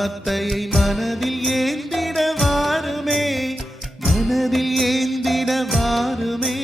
வார்த்தையை மனதில் ஏந்திட வாருமே மனதில் ஏந்திட வாருமே.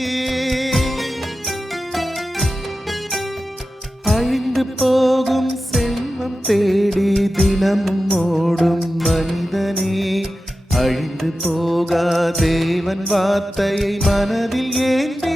அழிந்து போகும் செல்வம் தேடி தினமும் ஓடும் மனிதனே அழிந்து போகா தேவன் வார்த்தையை மனதில் ஏந்தி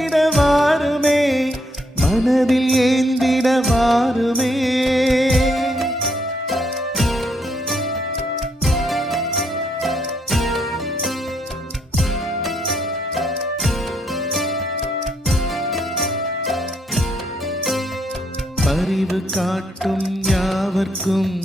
அறிவு காட்டும் யாவர்க்கும்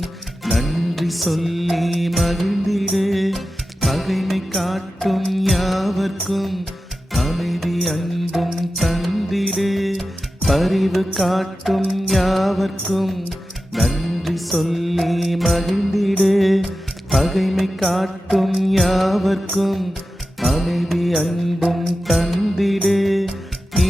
நன்றி சொல்லி மகிழ்ந்திடு. பகைமை காட்டும் யாவர்க்கும் அமைதி அன்பும் தந்திடு. பறிவு காட்டும் யாவர்க்கும் நன்றி சொல்லி மகிழ்ந்திடு. பகைமை காட்டும் யாவர்க்கும் அமைதி அன்பும் தந்திடு.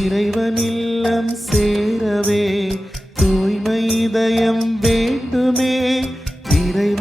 இறைவன் இல்லம் சேரவே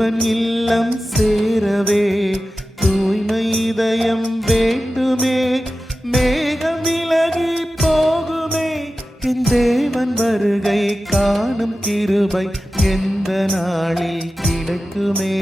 தேவன் இல்லம் சேரவே தூய்மை இதயம் வேண்டுமே. மேகம் விலகி போகுமே என் தேவன் வருகை காணும் கிருபை எந்த நாளில் கிடைக்குமே.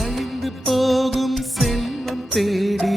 அழிந்து போகும் செல்வம் தேடி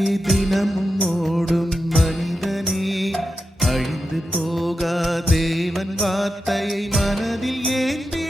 தேவன் வார்த்தையை மனதில் ஏந்தி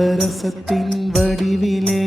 அப்பரசத்தின் வடிவிலே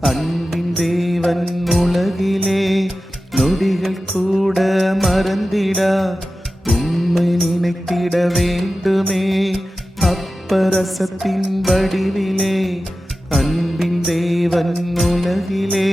அன்பின் தேவன் உலகிலே நொடிகள் கூட மறந்திடா உண்மை நினைத்திட வேண்டுமே. அப்பரசத்தின் வடிவிலே அன்பின் தேவன் உலகிலே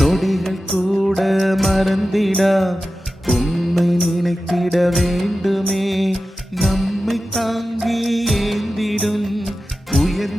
நொடிகள் கூட மறந்திடா உண்மை நினைத்திட வேண்டுமே. நம்மை தாங்கி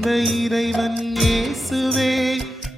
உயர்ந்த இறைவன் இயேசுவே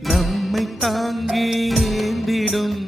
நம்மை தாங்கி ஏந்திடும்.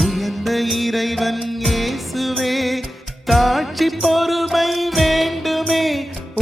உயர்ந்த இறைவன் இயேசுவே தாட்சி பொறுமை வேண்டுமே.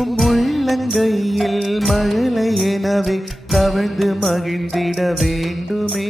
உம் உள்ளங்கையில் மழலை எனவே தவழ்ந்து மகிழ்ந்திட வேண்டுமே.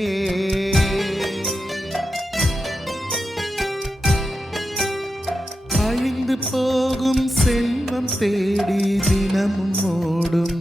அழிந்து போகும் செல்வம் தேடி தினமும் ஓடும்.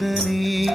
மனிதனே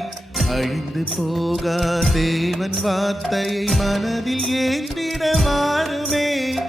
அழிந்து போகா தேவன் வார்த்தையை மனதில் ஏந்திட வாருமே.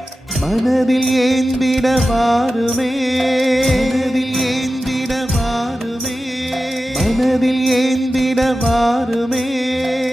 மனதில் ஏந்திட வாருமே. மனதில் ஏந்திட வாருமே. மனதில் ஏந்திட வாருமே.